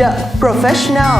The Professional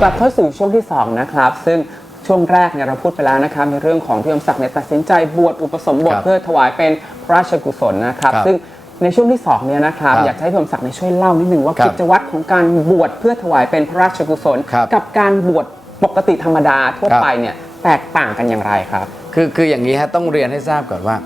กลับเข้าสู่ช่วงที่ 2 นะครับ ซึ่งช่วงแรกเนี่ยเราพูดไปแล้วนะครับในเรื่องของพี่อมศักดิ์เนี่ยตัดสินใจบวชอุปสมบทครับเพื่อถวายเป็นพระราชกุศลนะครับ ครับซึ่งในช่วงที่2เนี่ยนะครับครับอยากจะให้พี่อมศักดิ์เนี่ยช่วยเล่านิดนึงว่าครับกิจวัตรของการบวชเพื่อถวายเป็นพระราชกุศล ครับ กับการบวชปกติธรรมดาทั่วครับไปเนี่ยแตกต่างกันอย่างไรครับ คือคืออย่างนี้ฮะต้องเรียนให้ทราบก่อนว่า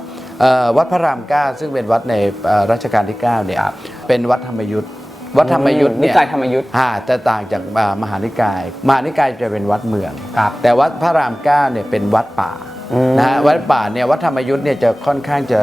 เอ่อวัดพระรามเก้าซึ่งเป็นวัดในเอ่อรัชกาลที่9เนี่ยเป็นวัดธรรมยุทธ์ วัดธรรมยุทธ์นิเนี่ยกายธรรมยุทธ์อ่าจะต่างจากอ่ามหานิกาย มหานิกายจะเป็นวัดเมือง ครับแต่วัดพระรามเก้าเนี่ยเป็นวัดป่าอืมนะฮะวัดป่าเนี่ยวัดธรรมยุทธ์เนี่ยจะค่อนข้างจะ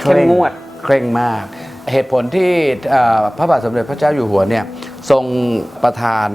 เข้มงวดเคร่งมาก เหตุผลที่เอ่อพระบาทสมเด็จพระเจ้าอยู่หัวเนี่ยทรงประทาน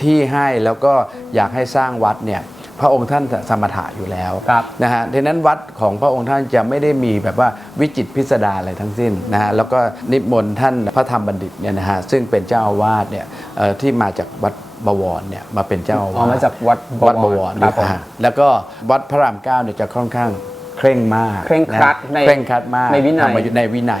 ที่ให้แล้วก็อยากให้สร้างวัดเนี่ย พระองค์ท่านสมถะอยู่แล้วครับนะฮะดังนั้นวัดของพระองค์ท่านจะไม่ได้มีแบบว่าวิจิตรพิสดารอะไรทั้งสิ้นนะฮะแล้วก็นิมนต์ท่านพระธรรมบัณฑิตเนี่ยนะฮะซึ่งเป็นเจ้าอาวาสเนี่ยเอ่อที่มาจากวัดบวรเนี่ยมาเป็นเจ้าอาอ๋อวาสมาจากวัดวัดบวรครับผมนะฮะแล้วก็วัดพระรามเก้าเนี่ยจะค่อนข้างเคร่งมากเคร่งครัดนะในเคร่งครัดมากในวินัยธรรมยุทธ์ในวินัย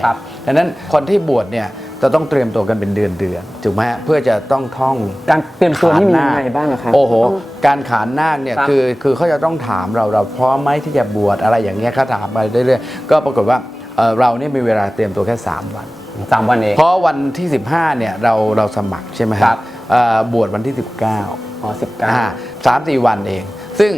ครับดังนั้นคนที่บวชเนี่ย จะต้องเตรียมตัวกันเป็นเดือนเดือนๆถูกไหมฮะเพื่อจะต้องท่องการเตรียมตัวนี่มีขานยังนาคไงบ้างอะครับ โอ้โหต้องการขานนาคเนี่ยครับคือคือเขาจะต้องถามเราเราพร้อมไหมที่จะบวชอะไรอย่างเงี้ยเขาถามไปเรื่อยๆก็ปรากฏว่าเอ่อเราเนี่ยมีเวลาเตรียมตัวแค่ 3 วัน สามวันเอง เพราะวันที่ 15เนี่ยเราเราสมัครใช่ไหมครับเอ่อบวชวันที่ 19 อ๋อสิบเก้าอ่าสามสี่วันเอง ซึ่ง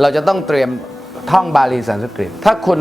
เราจะต้องเตรียมท่องบาลีสันสกฤต ถ้าคุณ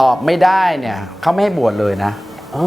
ตอบไม่ได้เนี่ยเขาไม่ให้บวชเลยนะ อ๋อ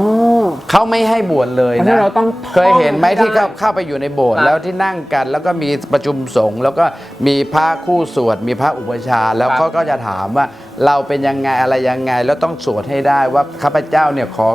เขาไม่ให้บวชเลยเพราะฉะนั้นะ นเราต้องท่องเคยเห็นไหมให้ได้ที่เข้าเข้าไปอยู่ในโบสถ์ครับแล้วที่นั่งกัน แล้วก็มีประชุมสงฆ์แล้วก็มีพระคู่สวด มีพระอุปชฌาย์แล้วครับ เขาก็จะถามว่าเราเป็นยังไงอะไรยังไง แล้วต้องสวดให้ได้ว่าข้าพเจ้าเนี่ยขอ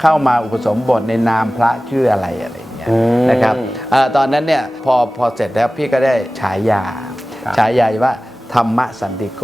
เข้ามาอุปสมบทในนามพระชื่ออะไรอะไรอย่างเงี้ยอืมนะครับเอ่อตอนนั้นเนี่ยพอพอเสร็จแล้วพี่ก็ได้ฉายาครับฉายาว่าธรรมสันติโก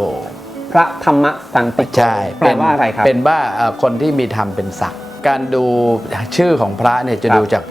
พระธรรมสันติโกใช่แปลว่าอะไรครับ เป็นว่าเอ่อคนที่มีธรรมเป็นศักดิ์ การดูชื่อของพระเนี่ยจะครับดูจาก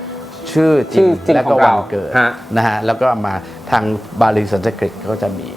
ชื่อจชื่ริองจริงและขก็องวัเรานเกิดฮะนะฮะแล้วก็มาทางบาลีสันสกฤตก็จะมี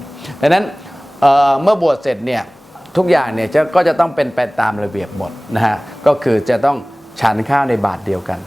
ดังนั้นเอ่อเมื่อบวชเสร็จเนี่ยทุกอย่างเนี่ยจะก็จะต้องเป็นไปตามระเบียบหมดนะฮะก็คือจะต้องฉันข้าวในบาทเดียวกัน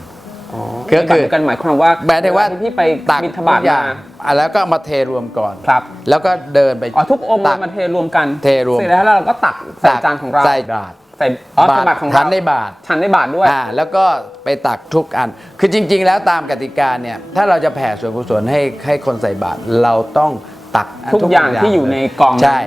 อ๋อคือในบาทเดียวกันหมายความว่าหมายถึงว่าเที่พี่ไปตักบิณฑบาตทุกอย่ามางอะแล้วก็เอามาเทรวมก่อนครับ แล้วก็เดินไปอ๋อทุกองค์ตักมาเทรวมกันเทรวมเสร็จแล้วเราก็ตักใส่จานของเราใส่บาท ใส่อ๋อใส่บาตรของเราฉันในบาทฉันในบาทด้วยอ่าแล้วก็ไปตักทุกอัน คือจริง ๆ แล้วตามกติกาเนี่ยถ้าเราจะแผ่ส่วนกุศลให้ให้คนใส่บาตรเราต้องตักทุกอย่างที่อยู่ในกล่องใช่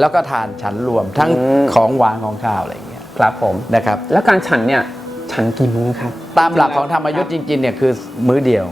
แล้วก็ทานฉันรวมทั้งอืมของหวานของข้าวอะไรอย่างเงี้ยครับผมนะครับ แล้วการฉันเนี่ยฉันกี่มื้อครับตามหลักของธรรมยุทธ์จริงๆเนี่ยคือมื้อเดียว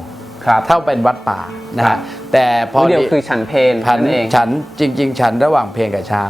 ครับเท่าเป็นวัดป่านะครัฮะบแต่พอมื้อเดียวดีคือฉันเพลฉันนั่นเองฉันจริง ๆ ฉันระหว่างเพลงกับเช้า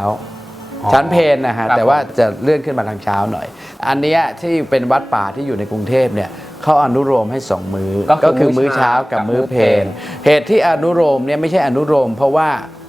อ๋อฉันเพลนนะฮะครับแต่ว่าจะเลื่อนขึ้นมาทางเช้าหน่อย อันเนี้ยที่เป็นวัดป่าที่อยู่ในกรุงเทพเนี่ยเขาอนุโลมให้สองมือ้อก็คือมื้อเช้ากับกับมื้มื้ออเพเพลลนเหตุที่อนุโลมเนี่ยไม่ใช่อนุโลมเพราะว่า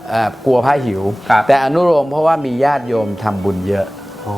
เอ่อกลัวพระหิวครับแต่อนุโลมเพราะว่ามีญาติโยมทำบุญเยอะอ๋อ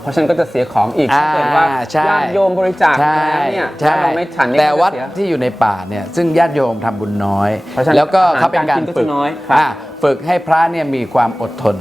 เพราะฉะนันก็จะเสียของอีกถ้าเกิดว่าอ่าใช่ญาติโยมบริจาคใช่แล้วเนี่ยใช่ถ้าเราไม่ฉันเนี่ยแต่วัดก็จะเสียที่อยู่ในป่าเนี่ยซึ่งญาติโยมทำบุญน้อยเพราะฉะนั้นแล้วก็อาหารเขาเป็นการการกินก็ฝึจะกน้อยครับอ่าฝึกให้พระเนี่ยมีความอดทน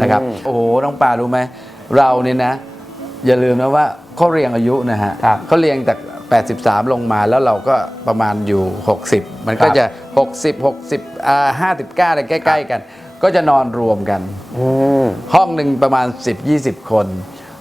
นะครับอืมโอ้โหน้องปลารู้ไหมเราเนี่ยนะ อย่าลืมนะว่าเขาเรียงอายุนะฮะครับเขาเรียงจาก 83 ลงมาแล้วเราก็ประมาณอยู่ 60 มันก็ครับจะ 60 60อ่า59อะไรใกล้ ๆ กัน ก็จะนอนรวมกันอืมห้องหนึ่งประมาณ 10-20 คน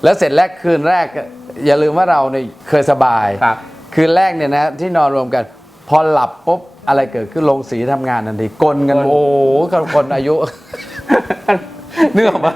แล้วเสร็จแรกคืนแรกก็อย่าลืมว่าเราเนี่ยเคยสบายครับคืนแรกเนี่ยนะที่นอนรวมกัน พอหลับปุ๊บอะไรเกิดขึ้นลงสีทำงานทันทีกลกันกลโอ้โหคนอายุ นึกออกปะ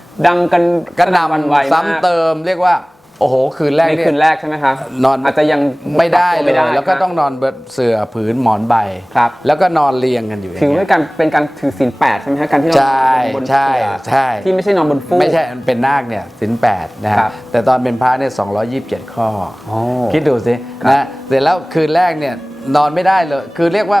ดังกันกระหวันไหวน่ำซ้ำเติมเรียกว่า โอ้โห คืนแรกในเนี่ย คืนแรกใช่ไหมคะนอน อาจจะยังไม่ได้ปรับตัวเลยม่แล้วก็ครับต้องนอนบนเสื่อผืนหมอนใบ ครับ แล้วก็นอนเรียงกันอยู่อย่างถือเงี้ว่ายการเป็นการถือศีลแปดใช่ไหมคะการที่เราใช่นอนบนใช่เสื่อใช่ ที่ไม่ใช่นอนบนฟูก ไม่ใช่เป็นนาคเนี่ยสินแปดนะฮะครับแต่ตอนเป็นพระเนี่ย227 ข้ออ๋อคิดดูสินะเสร็จแล้วคืนแรกเนี่ยนอนไม่ได้เลย คือเรียกว่า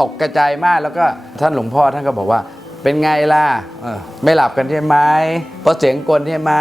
ตกกระจายมากแล้วก็ท่านหลวงพ่อท่านก็บอกว่า เป็นไงล่ะเออไม่หลับกันใช่ไหมเพราะเสียงกลใช่ไหม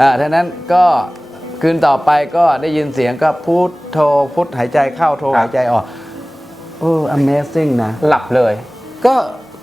อ่าท่านั้นก็คืนต่อไปก็ได้ยินเสียงก็พุทโทพุทหายใจเข้าโทครับหายใจออกเออ amazing นะ หลับเลย ก็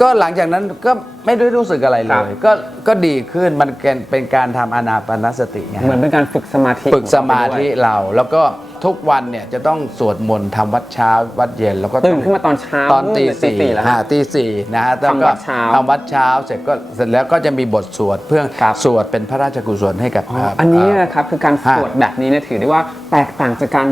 ก็หลังจากนั้นก็ไม่ได้รู้สึกอะไรเลครับยก็ก็ดีขึ้นมันเป็นเป็นการทำอานาปานสติไงเหมือนเป็นการฝึกสมาธิ ฝึกสมาธิเราแล้วก็ ทุกวันเนี่ยจะต้องสวดมนต์ทำวัดเช้าวัดเย็นแล้วก็ตื่นขึ้นมาตอนเช้าตอนตีเลยสี่แล้วฮะตีสี่นะฮะแล้วก็ทำวัดเช้าทำวัดเช้าเสร็จก็เสร็จแล้วก็จะมีบทสวดเพื่อครับสวดเป็นพระราชกุศลให้กับอ๋อครับอันนี้เนะครับคือการสวดแบบนี้เนี่ยถือได้ว่าแตกต่างจากการ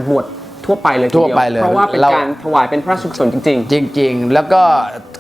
บวชทั่วไปเลยทีทั่วเดียวไปเลยเพราะว่าเป็นเราการถวายเป็นพระราชกุศลจริงจริง ๆ แล้วก็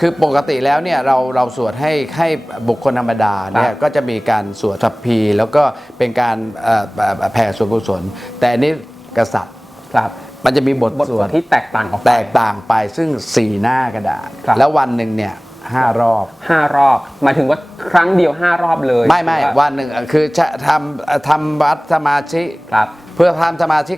คือปกติแล้วเนี่ยเราเราสวดให้ให้บุคคลธรรมดาเนี่คยรับก็จะมีการสวดสัพพี แล้วก็เป็นการเอ่อเอ่อแผ่ส่วนกุศล แต่อันนี้กษัตริย์ๆ ครับมันจะมีบทบทสสววดดที่แตกต่างออกไปแตกต่างไปซึ่งสี่หน้ากระดาษครับแล้ววันหนึ่งเนี่ยห้ารอบห้ารอบหมายถึงว่าครั้งเดียวห้ารอบเลย ไม่ไม่หรือวันหนึ่งอะคือจะทำทำวัดสมาธิครับ เพื่อทำสมาธิ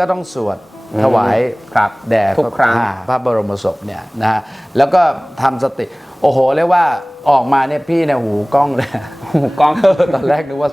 ก็ต้องสวดอืมถวายครับแด่ทุกครั้งอ่าพระบรมศพเนี่ยนะฮะแล้วก็ทำสติ โอ้โหเรียกว่าออกมาเนี่ยพี่เนี่ยหูกล้องเลยหูกล้องตอนแรกนึกว่า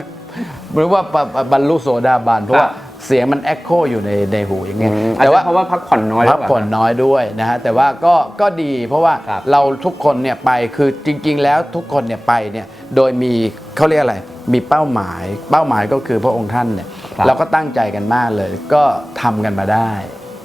หรือว่าบรบรรลุโสดาบันเพราะว่า เสียงมันแอคโคอยู่ในในหูอย่างเงี้ยอาจแต่จะว่าเพราะว่าพักผ่อนน้อยหรืพัอกเปล่าผ่อนน้อยด้วยนะฮะแต่ว่าก็ก็ดีเพราะว่าครับเราทุกคนเนี่ยไปคือจริง ๆ แล้วทุกคนเนี่ยไปเนี่ยโดยมีเขาเรียกอะไรมีเป้าหมายเป้าหมายก็คือพระองค์ท่านเนี่ยครับเราก็ตั้งใจกันมากเลย ก็ทำกันมาได้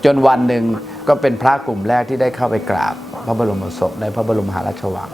จนวันหนึ่งก็เป็นพระกลุ่มแรกที่ได้เข้าไปกราบ พระบรมศพในพระบรมมหาราชวัง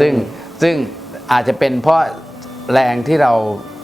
ซึ่งซึ่งอาจจะเป็นเพราะ แรงที่เรา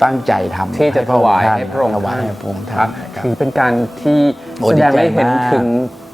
ตั้งใจทำที่จะถวายท่นให้พระองค์ถวายท่านให้พระองค์คท่ารันบนะครับถือเป็นการที่โอ้แสดงให้เห็นดีใจมากถึง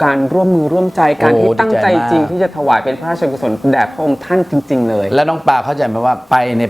การร่วมมือร่วมใจการโอ้ที่ตั้งใจดีใจมากจริง ที่จะถวายเป็นพระราชกุศลแด่พระองค์ท่านจริง ๆ เลย แล้วน้องปลาเข้าใจไหมว่าไปใน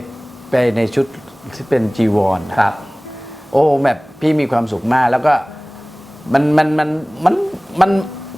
ไปในชุดที่เป็นจีวรนะครับ โอ้แบบพี่มีความสุขมากแล้วก็มันมันมันมันมัน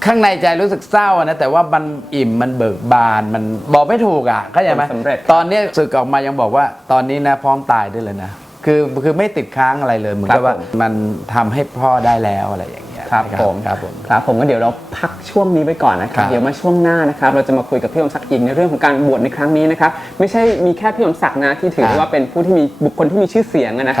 ข้างในใจรู้สึกเศร้าอะนะแต่ว่ามันอิ่มมันเบิกบานมันบอกไม่ถูกอะเข้าใจไหมผลสำเร็จ ตอนนี้สึกออกมายังบอกว่า ตอนนี้นะพร้อมตายได้เลยนะคือคือไม่ติดค้างอะไรเลยเหมือนครักับบว่าผม มันทำให้พ่อได้แล้วอะไรอย่างเงี้ยครับผมครับผม ครับผมก็เดี๋ยวเราพักช่วงนี้ไว้ก่อนนะคครัรับบ เดี๋ยวมาช่วงหน้านะครับเราจะมาคุยกับพี่อมศักดิ์อีกในเรื่องของการบวชในครั้งนี้นะครับไม่ใช่มีแค่พี่อมศักดิ์นะที่ถือได้ว่าเป็นผู้ที่มีบุคคลที่มีชื่อเสียงนะค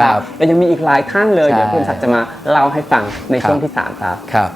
รับครับแต่ยังมีอีกหลายท่านเลยใช่เดี๋ยวพี่อมศักดิ์จะมาเล่าให้ฟังในช่วงครับ ที่สามครับ ครับ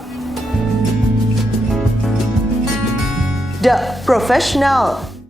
The Professional